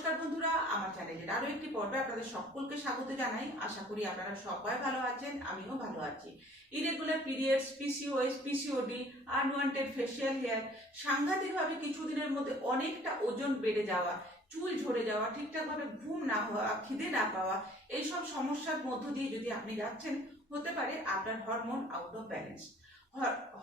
নমস্কার বন্ধুরা, আমার চ্যানেলের আরও একটি পর্বে আপনাদের সকলকে স্বাগত জানাই। আশা করি আপনারা সবাই ভালো আছেন, আমিও ভালো আছি। Irregular periods PCOS PCOD unwanted facial hair সাংঘাতিকভাবে কিছুদিনের মধ্যে অনেকটা ওজন বেড়ে যাওয়া, চুল ঝরে যাওয়া, ঠিকঠাকভাবে ঘুম না হওয়া, খিদে না পাওয়া, এইসব সমস্যার মধ্য দিয়ে যদি আপনি যাচ্ছেন, হতে পারে আপনার হরমোন আউট অফ ব্যালেন্স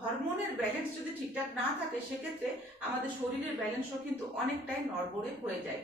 হরমোনের ব্যালেন্স যদি ঠিকঠাক না থাকে, সেক্ষেত্রে আমাদের শরীরের ব্যালেন্সও কিন্তু অনেকটাই নড়বড়ে হয়ে যায়।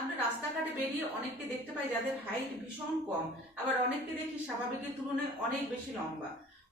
আমরা রাস্তাঘাটে বেরিয়ে অনেককে দেখতে পাই যাদের হাইট ভীষণ কম, আবার অনেককে দেখি স্বাভাবিকের তুলনায় অনেক বেশি লম্বা।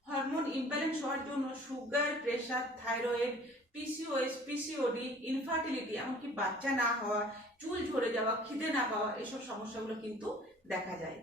হরমোন ইমব্যালেন্স হওয়ার জন্য sugar pressure thyroid PCOS PCOD infertility এমনকি বাচ্চা না হওয়া, চুল ঝরে যাওয়া, খিদে না পাওয়া, এসব সমস্যাগুলো কিন্তু দেখা যায়।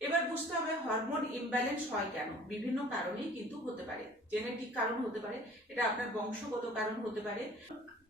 এবার বুঝতে হবে হরমোন ইমব্যালেন্স হয় কেন। বিভিন্ন কারণেই কিন্তু হতে পারে। জেনেটিক কারণ হতে পারে, এটা আপনার বংশগত কারণ হতে পারে।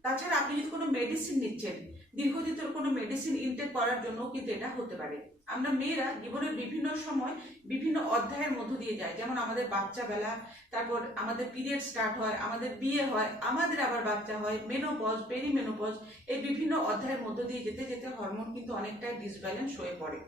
তাছাড়া আপনি যদি কোনো মেডিসিন নিচ্ছেন দীর্ঘদিন কোনো মেডিসিন ইনটেক করার জন্য কিন্তু এটা হতে পারে। আমরা মেয়েরা জীবনের বিভিন্ন সময় বিভিন্ন অধ্যায়ের মধ্য দিয়ে যায় যেমন আমাদের বাচ্চা বেলা, তারপর আমাদের পিরিয়ড স্টার্ট হয়, আমাদের বিয়ে হয়, আমাদের আবার বাচ্চা হয় মেনোপজ পেরিমেনোপজ এই বিভিন্ন অধ্যায়ের মধ্য দিয়ে যেতে যেতে হরমোন কিন্তু অনেকটাই ডিসব্যালেন্স হয়ে পড়ে।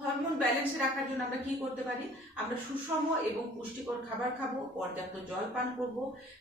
হরমোন ব্যালেন্সে রাখার জন্য আমরা কি করতে পারি? আমরা সুষম এবং পুষ্টিকর খাবার খাব, পর্যাপ্ত জল পান করব,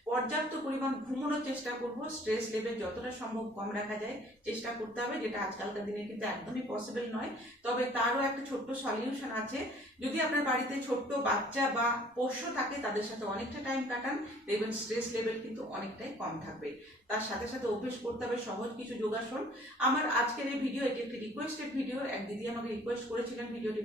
পর্যাপ্ত পরিমাণ ঘুমানোর চেষ্টা করব। স্ট্রেস লেভেল যতটা সম্ভব কম রাখা যায়, চেষ্টা করতে হবে, যেটা আজকালকার দিনে কিন্তু একদমই পসিবল নয়। তবে তারও একটা ছোট্ট সলিউশন আছে যদি আপনার বাড়িতে ছোট্ট বাচ্চা বা পোষ্য থাকে, তাদের সাথে অনেকটা টাইম কাটান, দেখবেন স্ট্রেস লেভেল কিন্তু অনেকটাই কম থাকবে। তার সাথে সাথে অভ্যেস করতে হবে, সহজ কিছু যোগাসন। আমার আজকের এই ভিডিও এটি একটি রিকোয়েস্টেড ভিডিও এক দিদি আমাকে রিকোয়েস্ট করেছিলেন ভিডিওটি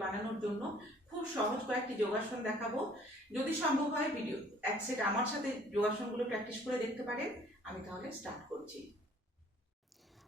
বানানোর জন্য। খুব সহজ কয়েকটি যোগাসন দেখাবো। যদি সম্ভব হয় ভিডিও এক সেট আমার সাথে যোগাসনগুলো প্র্যাকটিস করে দেখতে পারেন। আমি তাহলে স্টার্ট করছি।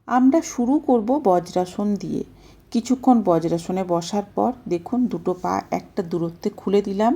আমরা শুরু করব বজ্রাসন দিয়ে। কিছুক্ষণ বজ্রাসনে বসার পর দেখুন দুটো পা একটা দূরত্বে খুলে দিলাম।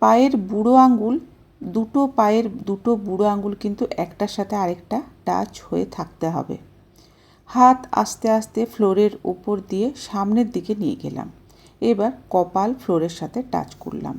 পায়ের বুড়ো আঙ্গুল, দুটো পায়ের দুটো বুড়ো আঙ্গুল কিন্তু একটার সাথে আরেকটা টাচ হয়ে থাকতে হবে। হাত আস্তে আস্তে ফ্লোরের উপর দিয়ে সামনের দিকে নিয়ে গেলাম। এবার কপাল ফ্লোরের সাথে টাচ করলাম।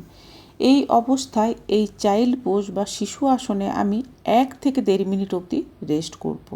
এই অবস্থায় এই চাইল্ড পোজ বা শিশু আসনে আমি এক থেকে দেড় মিনিট অবধি রেস্ট করব।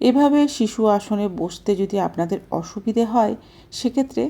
এভাবে শিশু আসনে বসতে যদি আপনাদের অসুবিধে হয়, সেক্ষেত্রে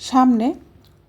সামনে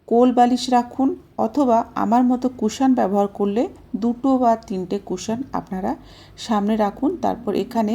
কোল বালিশ রাখুন অথবা আমার মতো কুশন ব্যবহার করলে দুটো বা তিনটে কুশন আপনারা সামনে রাখুন, তারপর এখানে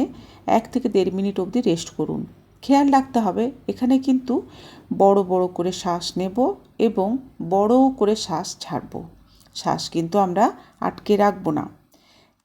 এক থেকে দেড় মিনিট অবধি রেস্ট করুন। খেয়াল রাখতে হবে, এখানে কিন্তু বড় বড় করে শ্বাস নেব এবং বড় করে শ্বাস ছাড়ব। শ্বাস কিন্তু আমরা আটকে রাখব না।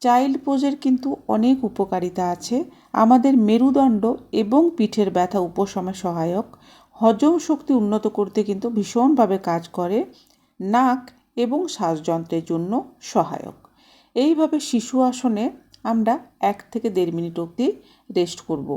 চাইল্ড পোজের কিন্তু অনেক উপকারিতা আছে। আমাদের মেরুদণ্ড এবং পিঠের ব্যথা উপশমে সহায়ক। হজম শক্তি উন্নত করতে কিন্তু ভীষণভাবে কাজ করে। নাক এবং শ্বাসযন্ত্রের জন্য সহায়ক। এইভাবে শিশু আসনে আমরা এক থেকে দেড় মিনিট অবধি রেস্ট করব।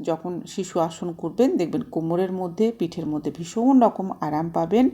যখন শিশু আসন করবেন, দেখবেন কোমরের মধ্যে, পিঠের মধ্যে ভীষণ রকম আরাম পাবেন।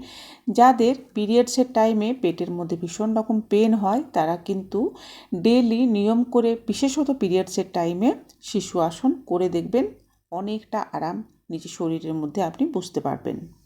যাদের পিরিয়ডসের টাইমে পেটের মধ্যে ভীষণ রকম পেন হয়, তারা কিন্তু ডেলি নিয়ম করে বিশেষত পিরিয়ডসের টাইমে শিশু আসন করে দেখবেন। অনেকটা আরাম নিজের শরীরের মধ্যে আপনি বুঝতে পারবেন।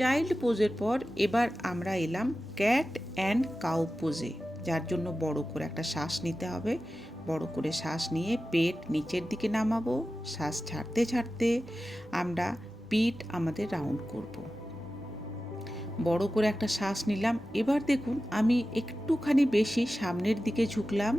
চাইল্ড পোজের পর এবার আমরা এলাম ক্যাট অ্যান্ড কাউ পোজে, যার জন্য বড় করে একটা শ্বাস নিতে হবে। বড় করে শ্বাস নিয়ে পেট নিচের দিকে নামাবো, শ্বাস ছাড়তে ছাড়তে আমরা পিঠ আমাদের রাউন্ড করব। বড় করে একটা শ্বাস নিলাম। এবার দেখুন, আমি একটুখানি বেশি সামনের দিকে ঝুঁকলাম।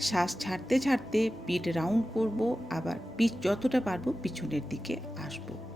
শ্বাস ছাড়তে ছাড়তে পিঠ রাউন্ড করব, আবার পিঠ যতটা পারব পিছনের দিকে আসব।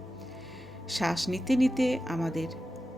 শ্বাস নিতে নিতে আমাদের,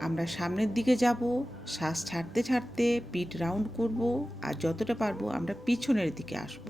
আমরা সামনের দিকে যাব, শ্বাস ছাড়তে ছাড়তে পিঠ রাউন্ড করব আর যতটা পারব আমরা পিছনের দিকে আসব।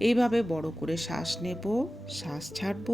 এইভাবে বড় করে শ্বাস নেব, শ্বাস ছাড়ব।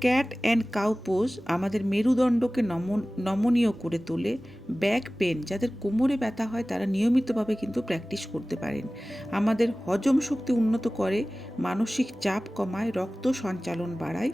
ক্যাট অ্যান্ড কাউ পোজ আমাদের মেরুদণ্ডকে নমন নমনীয় করে তোলে। ব্যাক পেন, যাদের কোমরে ব্যথা হয় তারা নিয়মিতভাবে কিন্তু প্র্যাকটিস করতে পারেন। আমাদের হজম শক্তি উন্নত করে, মানসিক চাপ কমায়, রক্ত সঞ্চালন বাড়ায়।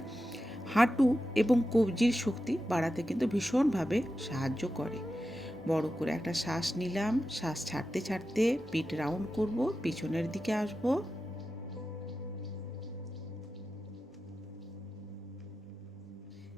হাঁটু এবং কবজির শক্তি বাড়াতে কিন্তু ভীষণভাবে সাহায্য করে। বড় করে একটা শ্বাস নিলাম, শ্বাস ছাড়তে ছাড়তে পিঠ রাউন্ড করব, পিছনের দিকে আসব।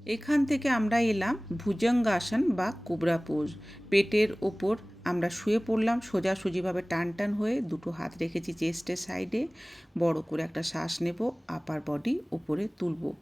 এখান থেকে আমরা এলাম ভুজঙ্গাসন বা কোবরা পোজ। পেটের ওপর আমরা শুয়ে পড়লাম, সোজাসুজিভাবে টান টান হয়ে দুটো হাত রেখেছি চেস্টের সাইডে। বড় করে একটা শ্বাস নেব, আপার বডি উপরে তুলব।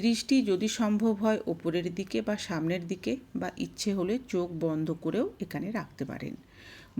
দৃষ্টি যদি সম্ভব হয় ওপরের দিকে বা সামনের দিকে বা ইচ্ছে হলে চোখ বন্ধ করেও এখানে রাখতে পারেন।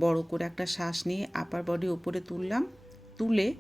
বড় করে একটা শ্বাস নিয়ে আপার বডি ওপরে তুললাম, তুলে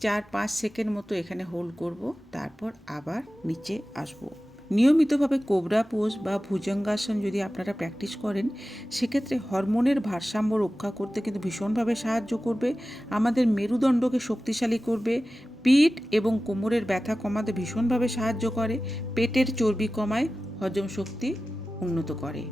চার পাঁচ সেকেন্ড মতো এখানে হোল্ড করব, তারপর আবার নিচে আসব। নিয়মিতভাবে কোবরা পোজ বা ভুজঙ্গাসন যদি আপনারা প্র্যাকটিস করেন, সেক্ষেত্রে হরমোনের ভারসাম্য রক্ষা করতে কিন্তু ভীষণভাবে সাহায্য করবে, আমাদের মেরুদণ্ডকে শক্তিশালী করবে পিঠ এবং কোমরের ব্যথা কমাতে ভীষণভাবে সাহায্য করে, পেটের চর্বি কমায়, হজম শক্তি উন্নত করে।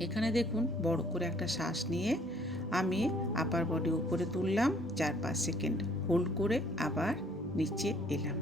এখানে দেখুন, বড় করে একটা শ্বাস নিয়ে আমি আপার বডি উপরে তুললাম চার পাঁচ সেকেন্ড হোল্ড করে আবার নিচে এলাম।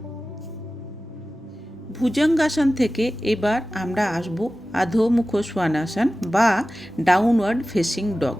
ভুজঙ্গাসন থেকে এবার আমরা আসব আধোমুখ সোয়ানাসন বা ডাউনওয়ার্ড ফেসিং ডগ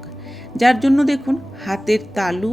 যার জন্য দেখুন, হাতের তালু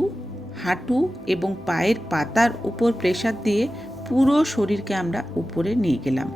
হাঁটু এবং পায়ের পাতার উপর প্রেসার দিয়ে পুরো শরীরকে আমরা উপরে নিয়ে গেলাম।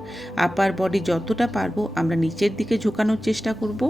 আপার বডি যতটা পারব আমরা নিচের দিকে ঝোকানোর চেষ্টা করব।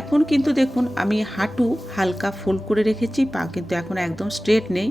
এখন কিন্তু দেখুন আমি হাঁটু হালকা ফোল্ড করে রেখেছি, পা কিন্তু এখন একদম স্ট্রেট নেই।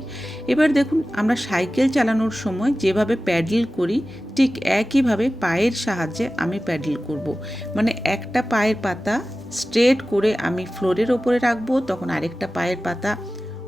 এবার দেখুন আমরা সাইকেল চালানোর সময় যেভাবে প্যাডেল করি, ঠিক একইভাবে পায়ের সাহায্যে আমি প্যাডেল করব। মানে একটা পায়ের পাতা স্ট্রেট করে আমি ফ্লোরের ওপরে রাখব, তখন আরেকটা পায়ের পাতা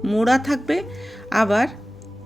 মোড়া থাকবে। আবার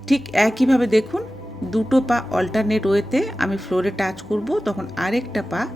ঠিক একইভাবে দেখুন, দুটো পা অল্টারনেট ওয়েতে আমি ফ্লোরে টাচ করব, তখন আরেকটা পা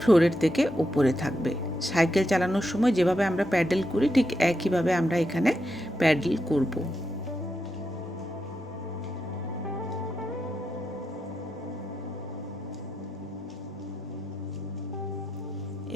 ফ্লোরের থেকে ওপরে থাকবে। সাইকেল চালানোর সময় যেভাবে আমরা প্যাডেল করি, ঠিক একইভাবে আমরা এখানে প্যাডেল করব।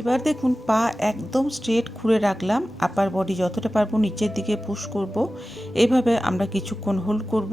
এবার দেখুন পা একদম স্ট্রেট খুলে রাখলাম। আপার বডি যতটা পারব নিচের দিকে পুশ করব। এইভাবে আমরা কিছুক্ষণ হোল্ড করব।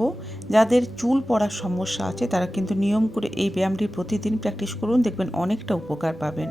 যাদের চুল পড়ার সমস্যা আছে, তারা কিন্তু নিয়ম করে এই ব্যায়ামটি প্রতিদিন প্র্যাকটিস করুন। দেখবেন অনেকটা উপকার পাবেন।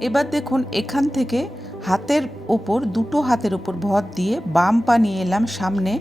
এবার দেখুন এখান থেকে হাতের ওপর দুটো হাতের ওপর ভর দিয়ে বাম পা নিয়ে এলাম সামনে।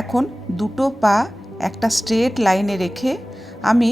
এখন দুটো পা একটা স্ট্রেট লাইনে রেখে আমি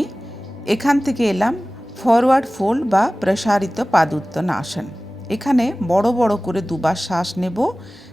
এখান থেকে এলাম ফরওয়ার্ড ফোল্ড বা প্রসারিত পাদুত্তনাসন এখানে বড় বড় করে দুবার শ্বাস নেব,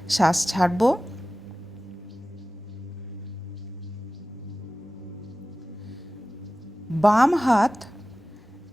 শ্বাস ছাড়ব। বাম হাত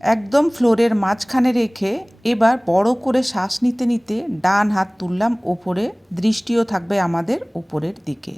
একদম ফ্লোরের মাঝখানে রেখে এবার বড় করে শ্বাস নিতে নিতে ডান হাত তুললাম ওপরে, দৃষ্টিও থাকবে আমাদের ওপরের দিকে।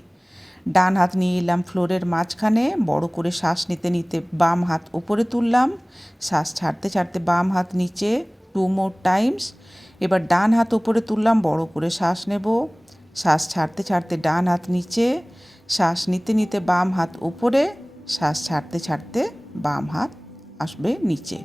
ডান হাত নিয়ে এলাম ফ্লোরের মাঝখানে, বড় করে শ্বাস নিতে নিতে বাম হাত উপরে তুললাম, শ্বাস ছাড়তে ছাড়তে বাম হাত নিচে টু মোর টাইমস এবার ডান হাত উপরে তুললাম, বড় করে শ্বাস নেব, শ্বাস ছাড়তে ছাড়তে ডান হাত নিচে, শ্বাস নিতে নিতে বাম হাত উপরে, শ্বাস ছাড়তে ছাড়তে বাম হাত আসবে নিচে।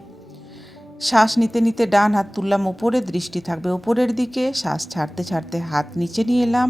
শ্বাস নিতে নিতে ডান হাত তুললাম ওপরে দৃষ্টি থাকবে ওপরের দিকে, শ্বাস ছাড়তে ছাড়তে হাত নিচে নিয়ে এলাম,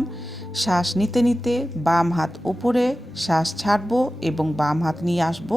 শ্বাস নিতে নিতে বাম হাত ওপরে, শ্বাস ছাড়বো এবং বাম হাত নিয়ে আসব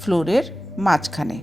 ফ্লোরের মাঝখানে।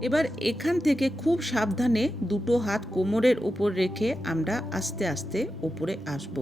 এবার এখান থেকে খুব সাবধানে দুটো হাত কোমরের উপর রেখে আমরা আস্তে আস্তে ওপরে আসব।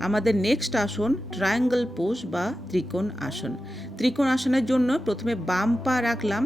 আমাদের নেক্সট আসন ট্রায়াঙ্গল পোজ বা ত্রিকোণ আসন। ত্রিকোণ আসনের জন্য প্রথমে বাম পা রাখলাম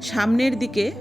সামনের দিকে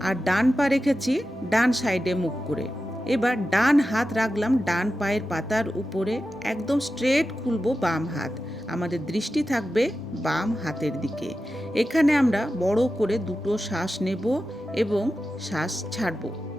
আর ডান পা রেখেছি ডান সাইডে মুখ করে। এবার ডান হাত রাখলাম, ডান পায়ের পাতার উপরে একদম স্ট্রেট খুলবো বাম হাত। আমাদের দৃষ্টি থাকবে বাম হাতের দিকে। এখানে আমরা বড় করে দুটো শ্বাস নেব এবং শ্বাস ছাড়বো।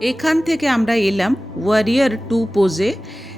এখান থেকে আমরা এলাম ওয়ারিয়ার টু পোজে,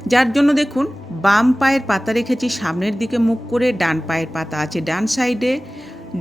যার জন্য দেখুন বাম পায়ের পাতা রেখেছি, সামনের দিকে মুখ করে ডান পায়ের পাতা আছে ডান সাইডে।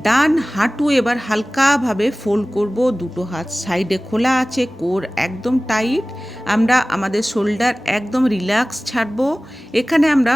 ডান হাঁটু এবার হালকাভাবে ফোল্ড করব, দুটো হাত সাইডে খোলা আছে, কোর একদম টাইট। আমরা আমাদের শোল্ডার একদম রিল্যাক্স ছাড়বো। এখানে আমরা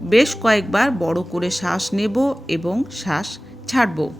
বেশ কয়েকবার বড় করে শ্বাস নেব এবং শ্বাস ছাড়বো।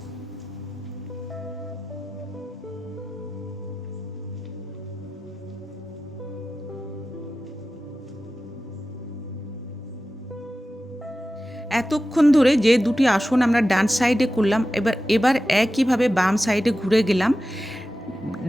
এতক্ষণ ধরে যে দুটি আসন আমরা ডান সাইডে করলাম, এবার এবার একইভাবে বাম সাইডে ঘুরে গেলাম।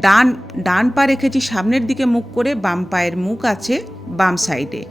ডান ডান পা রেখেছি সামনের দিকে মুখ করে, বাম পায়ের মুখ আছে বাম সাইডে।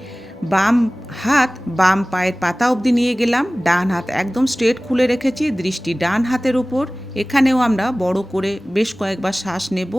বাম হাত বাম পায়ের পাতা অবধি নিয়ে গেলাম, ডান হাত একদম স্ট্রেট খুলে রেখেছি, দৃষ্টি ডান হাতের ওপর এখানেও আমরা বড় করে বেশ কয়েকবার শ্বাস নেব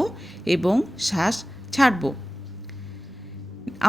এবং শ্বাস ছাড়ব।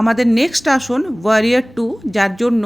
আমাদের নেক্সট আসন ওয়ারিয়ার টু যার জন্য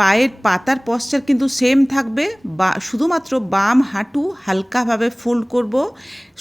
পায়ের পাতার পশ্চার কিন্তু সেম থাকবে। বা শুধুমাত্র বাম হাঁটু হালকাভাবে ফোল্ড করব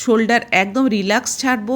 শোল্ডার একদম রিল্যাক্স ছাড়ব,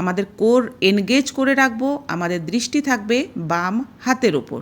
আমাদের কোর এনগেজ করে রাখব, আমাদের দৃষ্টি থাকবে বাম হাতের ওপর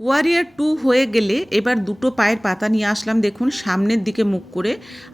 ওয়ারিয়ার টু হয়ে গেলে এবার দুটো পায়ের পাতা নিয়ে আসলাম দেখুন, সামনের দিকে মুখ করে।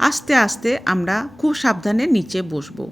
আস্তে আস্তে আমরা খুব সাবধানে নিচে বসবো।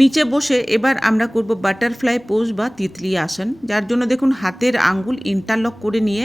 নিচে বসে এবার আমরা করব বাটারফ্লাই পোজ বা তিতলি আসন, যার জন্য দেখুন হাতের আঙ্গুল ইন্টারলক করে নিয়ে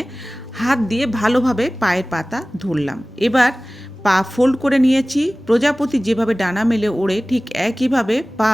হাত দিয়ে ভালোভাবে পায়ের পাতা ধরলাম। এবার পা ফোল্ড করে নিয়েছি। প্রজাপতি যেভাবে ডানা মেলে ওড়ে, ঠিক একইভাবে পা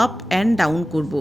আপ অ্যান্ড ডাউন করব।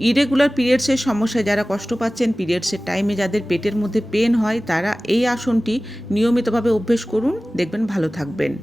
ইরেগুলার পিরিয়ডসের সমস্যায় যারা কষ্ট পাচ্ছেন পিরিয়ডসের টাইমে যাদের পেটের মধ্যে পেন হয়, তারা এই আসনটি নিয়মিতভাবে অভ্যেস করুন। দেখবেন ভালো থাকবেন।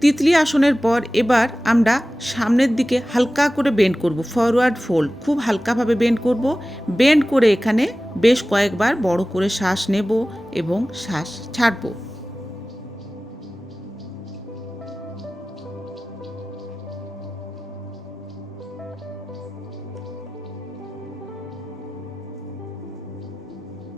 তিতলি আসনের পর এবার আমরা সামনের দিকে হালকা করে বেন্ড করব ফরওয়ার্ড ফোল্ড খুব হালকাভাবে বেন্ড করব। বেন্ড করে এখানে বেশ কয়েকবার বড় করে শ্বাস নেব এবং শ্বাস ছাড়বো।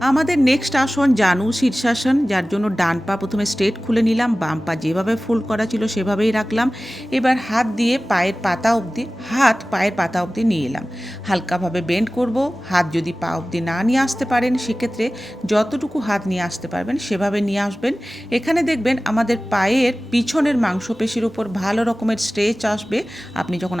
আমাদের নেক্সট আসন জানু শীর্ষাসন, যার জন্য ডান পা প্রথমে স্ট্রেট খুলে নিলাম, বাম পা যেভাবে ফোল্ড করা ছিল সেভাবেই রাখলাম। এবার হাত দিয়ে পায়ের পাতা অবধি, হাত পায়ের পাতা অবধি নিয়ে এলাম। হালকাভাবে বেন্ড করব, হাত যদি পা অবধি না নিয়ে আসতে পারেন, সেক্ষেত্রে যতটুকু হাত নিয়ে আসতে পারবেন সেভাবে নিয়ে আসবেন। এখানে দেখবেন আমাদের পায়ের পিছনের মাংসপেশির উপর ভালো রকমের স্ট্রেচ আসবে। আপনি যখন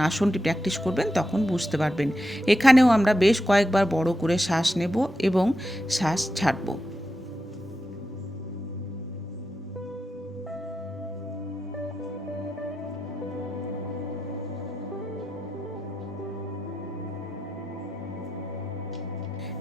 আসনটি প্র্যাকটিস করবেন, তখন বুঝতে পারবেন। এখানেও আমরা বেশ কয়েকবার বড় করে শ্বাস নেব এবং শ্বাস ছাড়ব।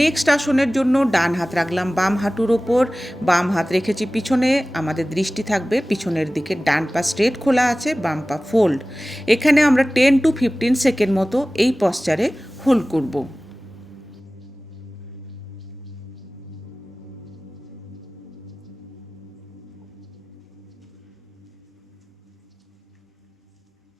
নেক্সট আসনের জন্য ডান হাত রাখলাম বাম হাঁটুর ওপর। বাম হাত রেখেছি পিছনে, আমাদের দৃষ্টি থাকবে পিছনের দিকে। ডান পা স্ট্রেট খোলা আছে, বাম পা ফোল্ড এখানে আমরা টেন টু ফিফটিন সেকেন্ড মতো এই পশ্চারে হোল্ড করব।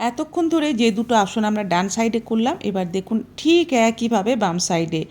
এতক্ষণ ধরে যে দুটো আসন আমরা ডান সাইডে করলাম, এবার দেখুন ঠিক একইভাবে বাম সাইডে।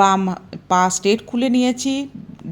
বাম পা স্ট্রেট খুলে নিয়েছি,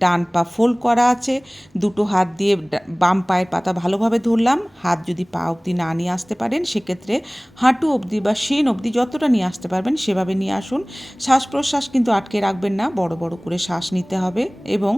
ডান পা ফোল্ড করা আছে, দুটো হাত দিয়ে বাম পায়ের পাতা ভালোভাবে ধরলাম, হাত যদি পা অবধি না নিয়ে আসতে পারেন, সেক্ষেত্রে হাঁটু অবধি বা শিন অবধি যতটা নিয়ে আসতে পারবেন, সেভাবে নিয়ে আসুন। শ্বাস প্রশ্বাস কিন্তু আটকে রাখবেন না, বড় বড় করে শ্বাস নিতে হবে এবং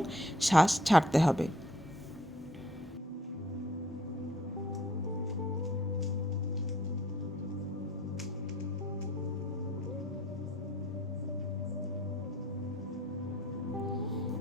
শ্বাস ছাড়তে হবে।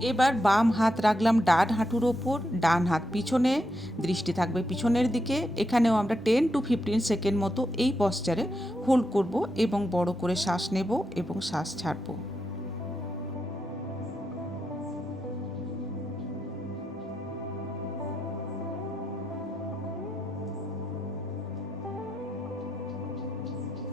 এবার বাম হাত রাখলাম ডান হাঁটুর ওপর, ডান হাত পিছনে, দৃষ্টি থাকবে পিছনের দিকে। এখানেও আমরা টেন টু ফিফটিন সেকেন্ড মতো এই পশ্চারে হোল্ড করব এবং বড় করে শ্বাস নেব এবং শ্বাস ছাড়বো।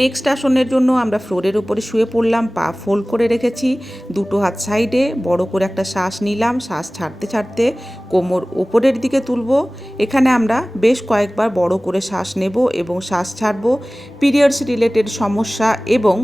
নেক্সট আসনের জন্য আমরা ফ্লোরের উপরে শুয়ে পড়লাম, পা ফোল্ড করে রেখেছি। দুটো হাত সাইডে বড় করে একটা শ্বাস নিলাম। শ্বাস ছাড়তে ছাড়তে কোমর ওপরের দিকে তুলব। এখানে আমরা বেশ কয়েকবার বড় করে শ্বাস নেব এবং শ্বাস ছাড়ব। পিরিয়ডস রিলেটেড সমস্যা এবং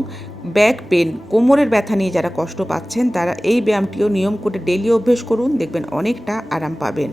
ব্যাক পেন কোমরের ব্যথা নিয়ে যারা কষ্ট পাচ্ছেন, তারা এই ব্যায়ামটিও নিয়ম করে ডেলি অভ্যেস করুন। দেখবেন অনেকটা আরাম পাবেন।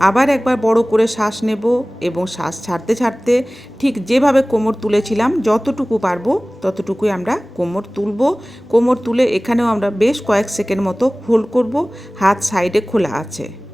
আবার একবার বড় করে শ্বাস নেব এবং শ্বাস ছাড়তে ছাড়তে ঠিক যেভাবে কোমর তুলেছিলাম, যতটুকু পারব ততটুকুই আমরা কোমর তুলব। কোমর তুলে এখানেও আমরা বেশ কয়েক সেকেন্ড মতো হোল্ড করব। হাত সাইডে খোলা আছে।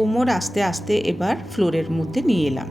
কোমর আস্তে আস্তে এবার ফ্লোরের মধ্যে নিয়ে এলাম।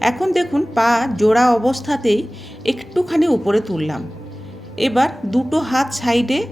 এখন দেখুন পা জোড়া অবস্থাতেই একটুখানি উপরে তুললাম। এবার দুটো হাত সাইডে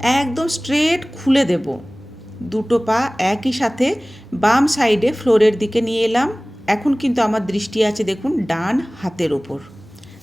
একদম স্ট্রেট খুলে দেব। দুটো পা একই সাথে বাম সাইডে ফ্লোরের দিকে নিয়ে এলাম। এখন কিন্তু আমার দৃষ্টি আছে দেখুন ডান হাতের ওপর।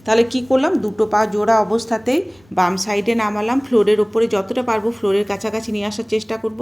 তাহলে কি করলাম? দুটো পা জোড়া অবস্থাতেই বাম সাইডে নামালাম। ফ্লোরের ওপরে যতটা পারব ফ্লোরের কাছাকাছি নিয়ে আসার চেষ্টা করব।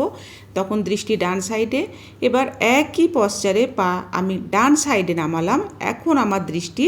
তখন দৃষ্টি ডান সাইডে এবার একই পশ্চারে পা আমি ডান সাইডে নামালাম। এখন আমার দৃষ্টি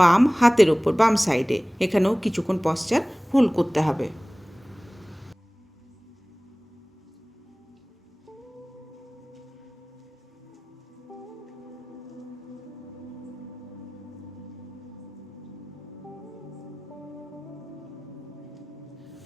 বাম হাতের ওপর বাম সাইডে এখানেও কিছুক্ষণ পশ্চার ভুল করতে হবে।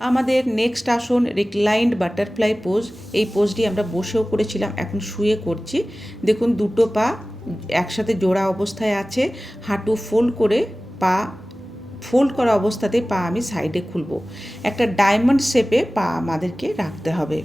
আমাদের নেক্সট আসন রিক্লাইন্ড বাটারফ্লাই পোজ এই পোজটি আমরা বসেও করেছিলাম, এখন শুয়ে করছি। দেখুন, দুটো পা একসাথে জোড়া অবস্থায় আছে। হাঁটু ফোল্ড করে পা ফোল্ড করা অবস্থাতে পা আমি সাইডে খুলব। একটা ডায়মন্ড শেপে পা আমাদেরকে রাখতে হবে।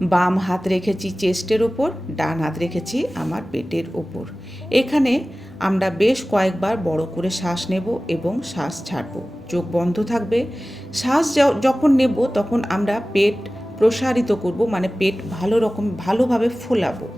বাম হাত রেখেছি চেস্টের ওপর ডান হাত রেখেছি আমার পেটের ওপর এখানে আমরা বেশ কয়েকবার বড় করে শ্বাস নেব এবং শ্বাস ছাড়ব। চোখ বন্ধ থাকবে। শ্বাস যখন নেব তখন আমরা পেট প্রসারিত করব মানে পেট ভালো রকম, ভালোভাবে ফোলাবো।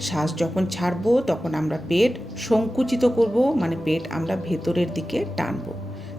শ্বাস যখন ছাড়বো তখন আমরা পেট সংকুচিত করব মানে পেট আমরা ভেতরের দিকে টানবো।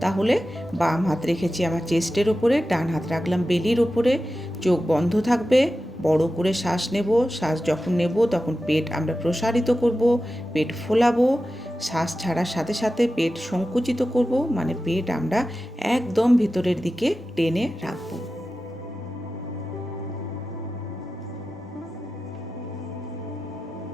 তাহলে বাম হাত রেখেছি আমার চেস্টের ওপরে ডান হাত রাখলাম বেলির ওপরে চোখ বন্ধ থাকবে বড় করে শ্বাস নেব, শ্বাস যখন নেব তখন পেট আমরা প্রসারিত করব, পেট ফোলাবো, শ্বাস ছাড়ার সাথে সাথে পেট সংকুচিত করব মানে পেট আমরা একদম ভিতরের দিকে টেনে রাখব।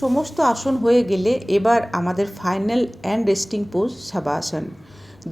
সমস্ত আসন হয়ে গেলে এবার আমাদের final and resting pose shavasana.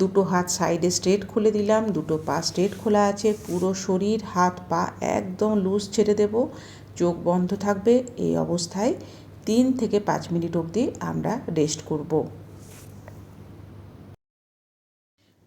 দুটো হাত সাইডে স্ট্রেট খুলে দিলাম, দুটো পা স্ট্রেট খোলা আছে, পুরো শরীর, হাত, পা একদম লুজ ছেড়ে দেব। চোখ বন্ধ থাকবে, এই অবস্থায় তিন থেকে পাঁচ মিনিট অবধি আমরা রেস্ট করব।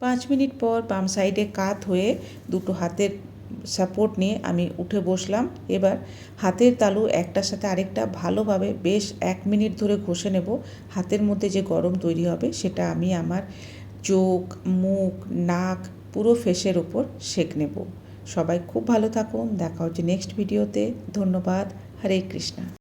পাঁচ মিনিট পর বাম সাইডে কাত হয়ে দুটো হাতের সাপোর্ট নিয়ে আমি উঠে বসলাম। এবার হাতের তালু একটার সাথে আরেকটা ভালোভাবে বেশ এক মিনিট ধরে ঘষে নেব। হাতের মধ্যে যে গরম তৈরি হবে সেটা আমি আমার চোখ, মুখ, নাক পুরো ফেসের ওপর সেঁক নেব। সবাই খুব ভালো থাকুন। দেখা হচ্ছে নেক্সট ভিডিওতে ধন্যবাদ। হরে কৃষ্ণা।